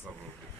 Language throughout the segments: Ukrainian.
з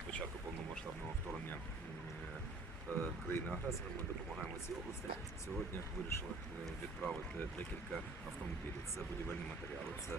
початку повномасштабного вторгнення е, країни-агресора ми допомагаємо цій області. Сьогодні вирішили е, відправити декілька автомобілів. Це будівельні матеріали, це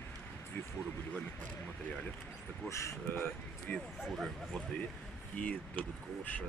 дві фури будівельних матеріалів, також е, дві фури води і додатково ще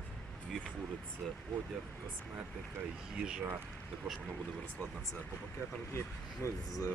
дві фури це одяг, косметика, їжа. Також воно буде розкладатися по пакетам. І ми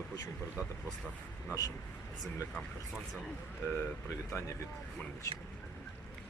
хочемо передати просто нашим землякам херсонцям е, привітання від Хмельниччини. Та передайте також викладали багато.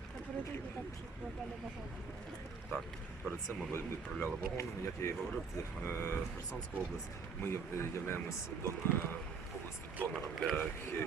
Так, перед цим ми відправляли вагонами. Як я і говорив, це е, Херсонська область. Ми є- являємось дон, е, донором для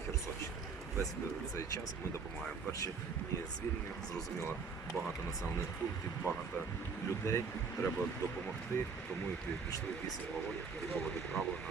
Херсонщини. Весь цей час ми допомагаємо. Перші дні звільнення, зрозуміло, багато населених пунктів, багато людей. Треба допомогти, тому і пішли вісім вагонів, які було відправлено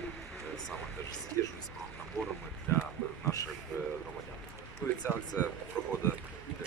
е, саме теж з їжею, з наборами для наших е, громадян. Ну і ця акція проходить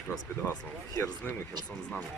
якраз під гаслом Хер з ними, Херсон з нами.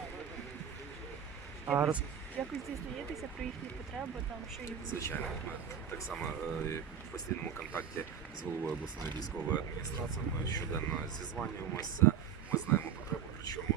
А роз... Якось дізнаєтеся про їхні потреби, там що їм Звичайно, ми так само е, в постійному контакті з головою обласної військової адміністрації. Ми щоденно зізванюємося. Ми знаємо потребу, причому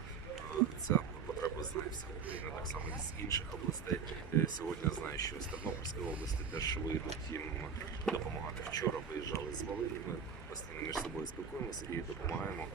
е, ця потреба знає вся Україна, так само і з інших областей. Е, Сьогодні знаю, що з Тернопільської області теж вийдуть їм допомагати. Вчора виїжджали з Волині. Ми постійно між собою спілкуємося і допомагаємо.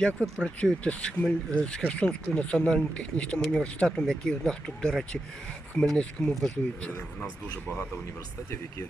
Як ви працюєте з, Хмель... е, з Херсонським національним технічним університетом, який у нас тут, до речі, в Хмельницькому базується? Е, В нас дуже багато університетів, які, е,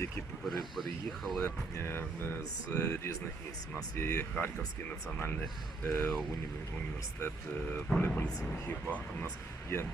які пере- переїхали е, е, з різних місць. У нас є Харківський національний е, уні- університет е, і багато. У нас є е,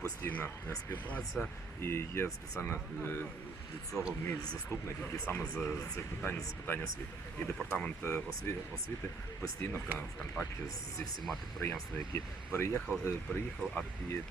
постійна е, співпраця і є спеціально е, від цього мій заступник, який саме з цих питань з питань освіти. І департамент е, осві- освіти постійно в контакті зі всіма підприємствами, які переїхали, е, переїхали, а і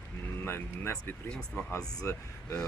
не, не з підприємства, а з е,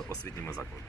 освітніми закладами.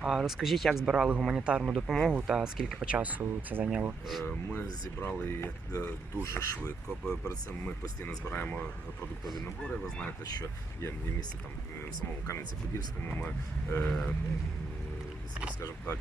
А розкажіть, як збирали гуманітарну допомогу та скільки по часу це зайняло? Е, Ми зібрали її е, дуже швидко. Перед цим ми постійно збираємо продуктові набори. Ви знаєте, що є місце там в самому Кам'янці-Подільському. Ми е, скажімо так.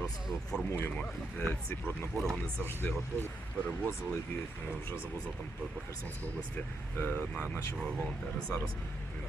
Розформуємо е, ці проднабори, вони завжди готові. Перевозили і е, вже завозили там по, Херсонській області е, на наші волонтери. Зараз е,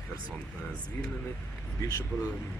Херсон е, звільнений. Більше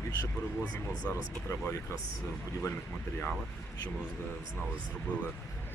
більше перевозимо. Зараз потреба якраз будівельних матеріалах, що ми е, знали, зробили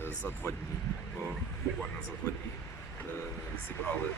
е, за два дні. Буквально за два дні Е, зібрали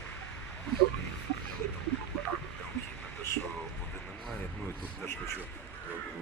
те, що води немає. Ну і тут теж хочу е,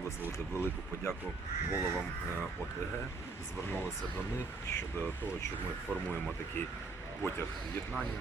висловити велику подяку головам е, ОТГ. Звернулися до них щодо того, що ми формуємо такий потяг єднання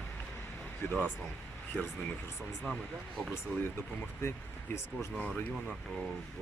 під гаслом Хер з ними, Херсон з нами. Попросили їх допомогти. І з кожного району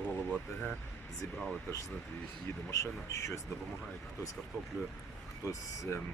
голову ОТГ зібрали теж знаєте, їде машина, щось допомагає, хтось картоплею, хтось ем,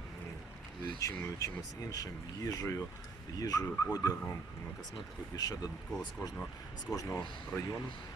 чим, чимось іншим, їжею, їжею, одягом, косметикою. І ще додатково з кожного з кожного району е, е,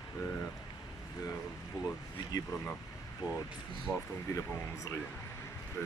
було відібрано по два автомобілі, по-моєму, з району. Три,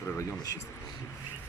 три райони, шість автомобілів.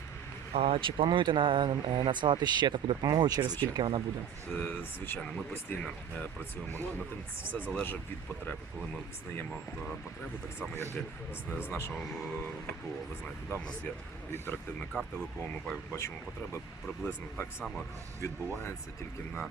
А чи плануєте на, е, надсилати ще таку допомогу? Через Звичайно. скільки вона буде? Е, Звичайно, ми постійно е, працюємо над тим. Це все залежить від потреби. Коли ми взнаємо е, потреби, так само як і з, з нашого ВПО. Ви знаєте, да, в нас є інтерактивна карта ВПО. Ми бачимо потреби. Приблизно так само відбувається тільки на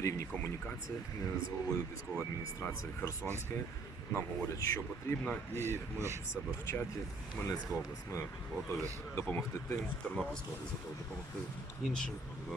рівні комунікації з головою військової адміністрації Херсонської. Нам говорять, що потрібно, і ми в себе в чаті Хмельницька область. Ми готові допомогти тим, Тернопільська область готова допомогти іншим, е,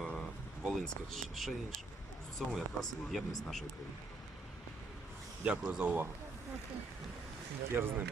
Волинська ще- іншим. В цьому якраз і єдність нашої країни. Дякую за увагу. Я з ними.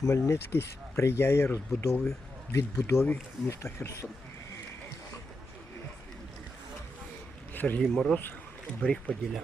Хмельницький сприяє розбудові, відбудові міста Херсон. Сергій Мороз, Беріг Поділля.